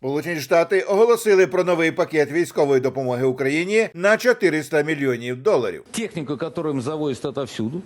Сполучені Штати оголосили про новий пакет військової допомоги Україні на 400 мільйонів доларів. Техніку, яку завозять завозят отовсюду.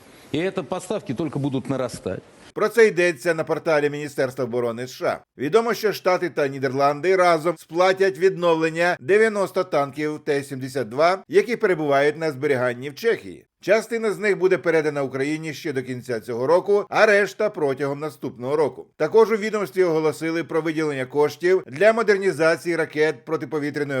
і ці поставки только будуть нарастать. Про це йдеться на порталі Міністерства оборони США. Відомо, що Штати та Нідерланди разом сплатять відновлення 90 танків Т-72, які перебувають на зберіганні в Чехії. Частина з них буде передана Україні ще до кінця цього року, а решта протягом наступного року. Також у відомстві оголосили про виділення коштів для модернізації ракет протиповітряної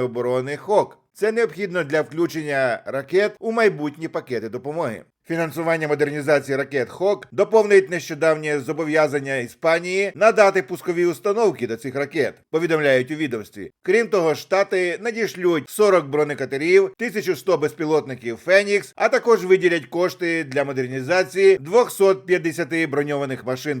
оборони ХОК. Це необхідно для включення ракет у майбутні пакети допомоги. Фінансування модернізації ракет ХОК доповнить нещодавнє зобов'язання Іспанії надати пускові установки до цих ракет. Повідомляють у відомстві. Крім того, штати надішлють 40 бронекатерів, 1100 безпілотників Фенікс, а також виділять кошти для модернізації 250 броньованих машин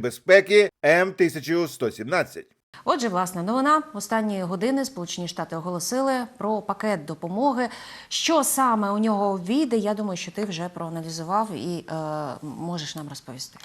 безпеки М1117. Отже, власне, новина останні години Сполучені Штати оголосили про пакет допомоги. Що саме у нього війде? Я думаю, що ти вже проаналізував і е, можеш нам розповісти.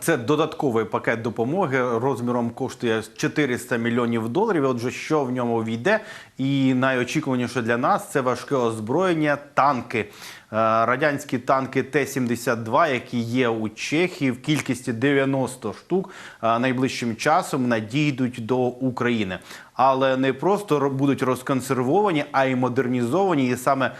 Це додатковий пакет допомоги розміром коштує 400 мільйонів доларів. Отже, що в ньому війде, і найочікуваніше для нас це важке озброєння, танки. Е, Радянські танки Т-72, які є у Чехії в кількості 90 штук, е, найближчим часом надійдуть до України. Але не просто будуть розконсервовані, а й модернізовані. І саме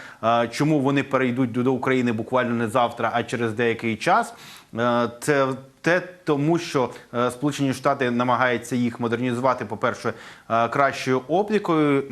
е, чому вони перейдуть до України буквально не завтра, а через деякий час. Е, Це те, тому що е, Сполучені Штати намагаються їх модернізувати, по-перше, е, кращою оптикою,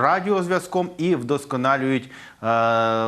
радіозв'язком і вдосконалюють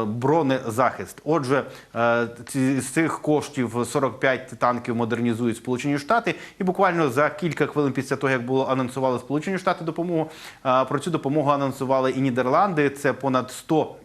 бронезахист. Отже, е, з цих коштів 45 танків модернізують Сполучені Штати, і буквально за кілька хвилин після того, як було анонсували Сполучені Штати допомогу, е, про цю допомогу анонсували і Нідерланди. Це понад 100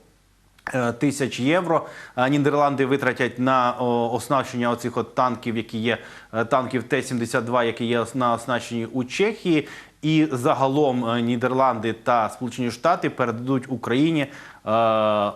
е, тисяч євро. Е, Нідерланди витратять на оснащення оцих от танків, які є е, танків Т-72, які є на оснащенні у Чехії. І загалом е, Нідерланди та Сполучені Штати передадуть Україні е,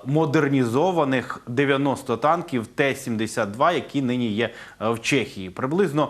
модернізованих 90 танків Т-72, які нині є е, в Чехії. Приблизно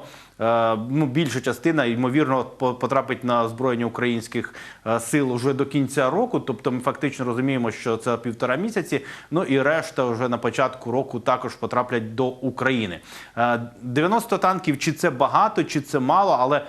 ну, більша частина, ймовірно, по- потрапить на озброєння українських е, сил уже до кінця року. Тобто, ми фактично розуміємо, що це півтора місяці. Ну і решта вже на початку року також потраплять до України. Е, 90 танків, чи це багато, чи це мало, але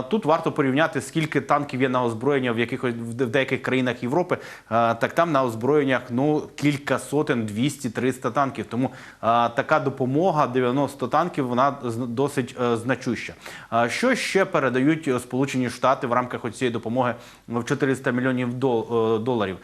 е, тут варто порівняти, скільки танків є на озброєння в якихось в деяких країнах Європи. Е, так там на озброєннях ну кілька сотень, 200-300 танків. Тому е, така допомога 90 танків вона досить е, значуща. Е, що ще передають е, Сполучені Штати в рамках цієї допомоги в 400 мільйонів е, доларів?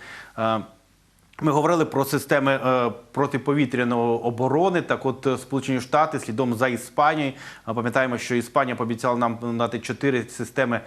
Ми говорили про системи е, протиповітряної оборони. Так, от е, Сполучені Штати слідом за Іспанією. е, Пам'ятаємо, що Іспанія пообіцяла нам дати чотири системи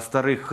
старих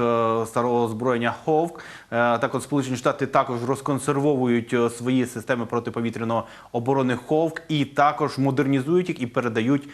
старого озброєння Ховк. Так, от Сполучені Штати також розконсервовують свої системи протиповітряної оборони Ховк і також модернізують їх і передають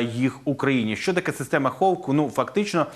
їх Україні. Що таке система Ховк? Ну фактично,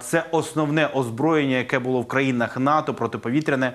це основне озброєння, яке було в країнах НАТО протиповітряне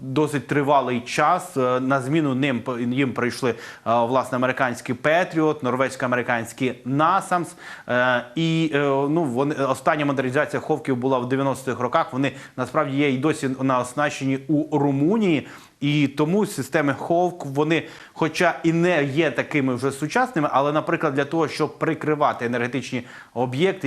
досить тривалий час. Е, На зміну ним їм прийшли е, власне американський Петріот, норвезько-американський Насамс. Е, І ну вони остання модернізація ховків була в 90-х роках. Вони насправді є і досі на оснащенні у Румунії. І тому системи Ховк, вони, хоча і не є такими вже сучасними, але, наприклад, для того, щоб прикривати енергетичні об'єкти,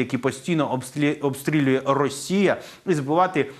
які постійно обстрілює, Росія, і збивати е,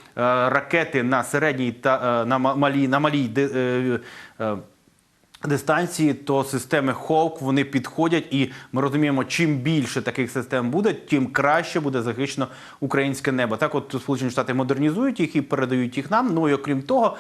ракети на середній та е, на ма- малій на малій е, е, дистанції, то системи Hawk вони підходять, і ми розуміємо, чим більше таких систем буде, тим краще буде захищено українське небо. Так, от Сполучені Штати модернізують їх і передають їх нам. Ну і окрім того,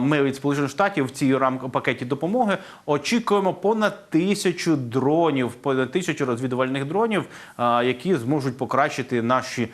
ми від Сполучених Штатів в цій рамк пакеті допомоги очікуємо понад тисячу дронів, понад тисячу розвідувальних дронів, які зможуть покращити наші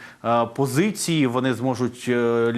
позиції. Вони зможуть е,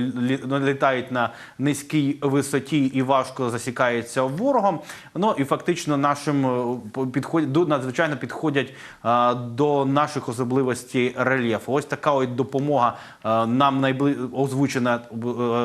літають на низькій висоті і важко засікаються ворогом. Ну і фактично нашим е, підходять надзвичайно підходять е, до наших особливостей рельєфу. Ось така ось допомога е, нам найбли... озвучена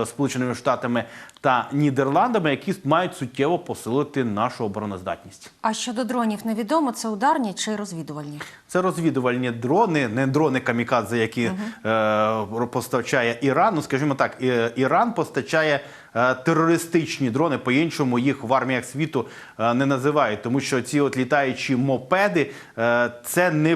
Сполученими Штатами та Нідерландами, які мають суттєво посилити нашу обороноздатність. А щодо дронів невідомо, це ударні чи розвідувальні? Це розвідувальні дрони, не дрони камікадзе, які е, постачає Іран. Ну, скажімо так, Іран постачає е, терористичні дрони. По-іншому їх в арміях світу е, не називають, тому що ці от літаючі мопеди е, це не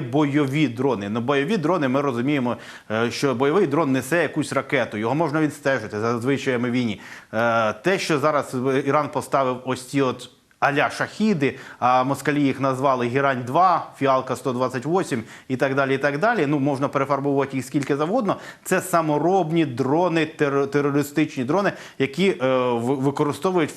бойові дрони. На бойові дрони ми розуміємо, е, що бойовий дрон несе якусь ракету. Його можна відстежити за звичаями війні. Е, те, що зараз Іран поставив ось ці от. Аля шахіди, а москалі їх назвали Гірань 2 Фіалка 128 і так далі. і так далі. Ну можна перефарбовувати їх скільки завгодно. Це саморобні дрони, терор- терористичні дрони, які е, використовують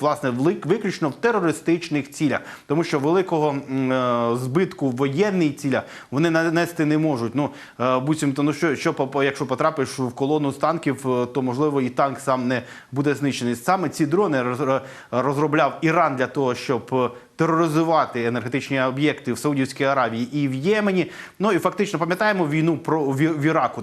власне виключно в терористичних цілях, тому що великого е, збитку в воєнних цілях вони нанести не можуть. Ну е, буцімто, ну що, що якщо потрапиш в колону з танків, е, то можливо і танк сам не буде знищений. Саме ці дрони роз- розробляв Іран для того, щоб е, тероризувати енергетичні об'єкти в Саудівській Аравії і в Ємені. Ну і фактично пам'ятаємо війну про в, Іраку.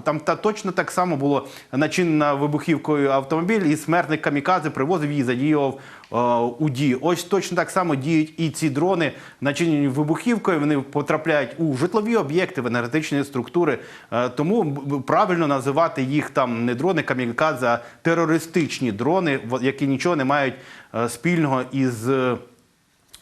Там та точно так само було начинена вибухівкою автомобіль, і смертник камікадзе привозив її, задіював е, у дію. Ось точно так само діють і ці дрони, начинені вибухівкою. Вони потрапляють у житлові об'єкти, в енергетичні структури. Е, тому правильно називати їх там не дрони камікадзе, а терористичні дрони, які нічого не мають е, спільного із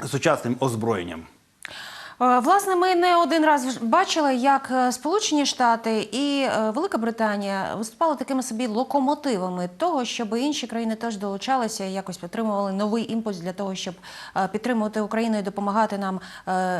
сучасним озброєнням. Е, Власне, ми не один раз бачили, як е, Сполучені Штати і е, Велика Британія виступали такими собі локомотивами того, щоб інші країни теж долучалися і якось підтримували новий імпульс для того, щоб підтримувати Україну і допомагати нам,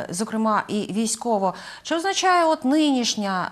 зокрема і військово. Що означає от нинішня,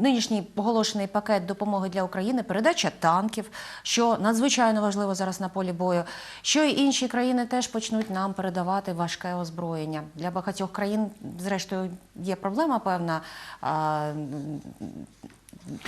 нинішній оголошений пакет допомоги для України, передача танків, що надзвичайно важливо зараз на полі бою, що і інші країни теж почнуть нам передавати важке озброєння для багатьох країн. Зрештою, є проблема певна.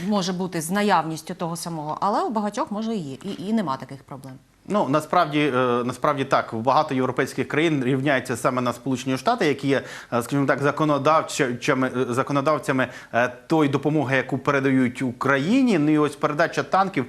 Може бути з наявністю того самого, але у багатьох може і є, і, і нема таких проблем. Ну насправді е, насправді так багато європейських країн рівняються саме на Сполучені Штати, які є, е, скажімо так, е, законодавцями е, тої допомоги, яку передають Україні. Ну і ось передача танків.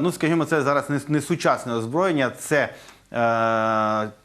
Ну скажімо, це зараз не, не сучасне озброєння. Це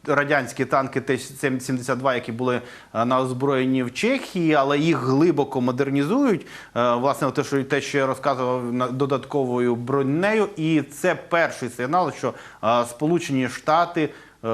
Радянські танки Т-72, які були е, на озброєнні в Чехії, але їх глибоко модернізують. Е, Власне, те, що те, що я розказував додатковою бронею, і це перший сигнал, що е, Сполучені Штати е,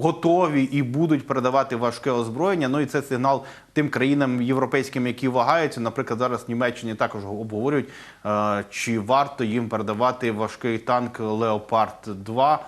готові і будуть передавати важке озброєння. Ну і це сигнал тим країнам європейським, які вагаються. Наприклад, зараз Німеччині також обговорюють, е, чи варто їм передавати важкий танк Леопард 2 М,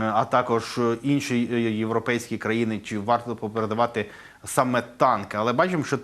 а також е, інші е, європейські країни, чи варто передавати саме танки. Але бачимо, що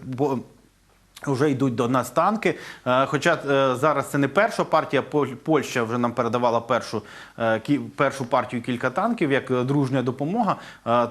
вже йдуть до нас танки. Е, Хоча е, зараз це не перша партія, Поль- Польща вже нам передавала першу, е, першу партію кілька танків як дружня допомога.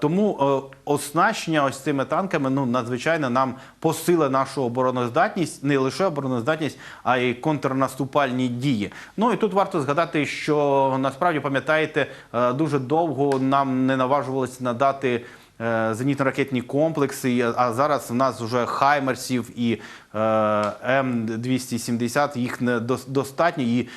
Тому оснащення ось цими танками ну надзвичайно нам посилить нашу обороноздатність, не лише обороноздатність, а й контрнаступальні дії. Ну і тут варто згадати, що насправді пам'ятаєте, дуже довго нам не наважувалися надати. Е, Зенітно-ракетні комплекси, а зараз в нас вже хаймерсів і е, М270, їх не дос- достатньо, і е,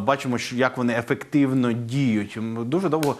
бачимо, як вони ефективно діють. Дуже довго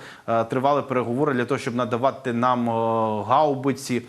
тривали переговори для того, щоб надавати нам гаубиці.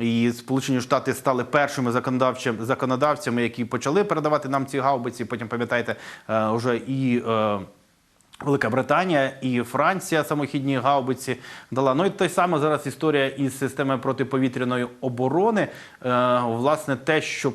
І Сполучені Штати стали першими законодавцями, які почали передавати нам ці гаубиці. Потім пам'ятаєте, вже і. Велика Британія і Франція самохідні гаубиці дала. Ну і той саме зараз історія із системи протиповітряної оборони. Е, власне, те, що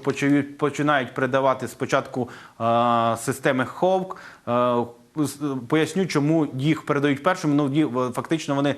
починають передавати спочатку е, системи Ховк. Е, Поясню, чому їх передають першими. Ну фактично вони е,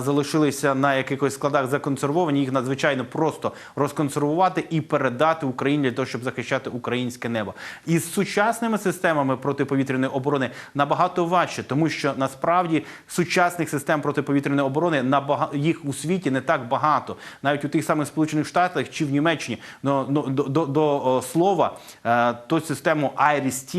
залишилися на якихось складах законсервовані. Їх надзвичайно просто розконсервувати і передати Україні для того, щоб захищати українське небо. Із сучасними системами протиповітряної оборони набагато важче, тому що насправді сучасних систем протиповітряної оборони набага- їх у світі не так багато. Навіть у тих самих Сполучених Штатах чи в Німеччині. Ну, ну, до, до, до слова, е, ту систему IRIS-T,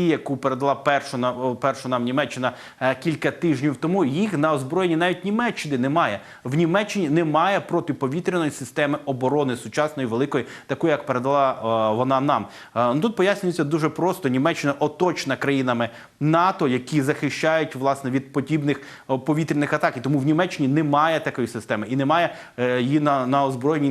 яку передала першу, на, першу нам Німеччина е, кілька тижнів тому. Їх на озброєнні навіть Німеччини немає. В Німеччині немає протиповітряної системи оборони сучасної великої, такої як передала е, вона нам. Е, ну, Тут пояснюється дуже просто: Німеччина оточена країнами НАТО, які захищають власне від подібних повітряних атак. І тому в Німеччині немає такої системи і немає її на, на озброєнні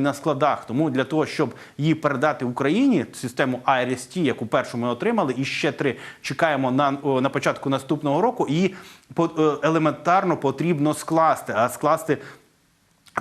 на складах. Тому для того, щоб її передати Україні, систему IRST, яку першу ми отримали, і ще три чекаємо на, на початку наступного року. Її е, елементарно потрібно скласти, а скласти.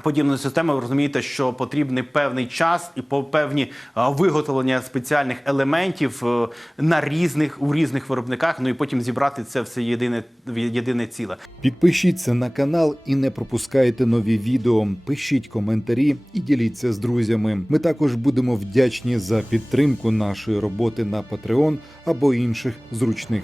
Подібну систему ви розумієте, що потрібний певний час і по певні виготовлення спеціальних елементів е, на різних у різних виробниках. Ну і потім зібрати це все єдине в єдине ціле. Підпишіться на канал і не пропускайте нові відео. Пишіть коментарі і діліться з друзями. Ми також будемо вдячні за підтримку нашої роботи на Patreon або інших зручних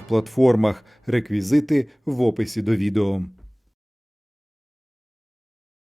платформах. Реквізити в описі до відео.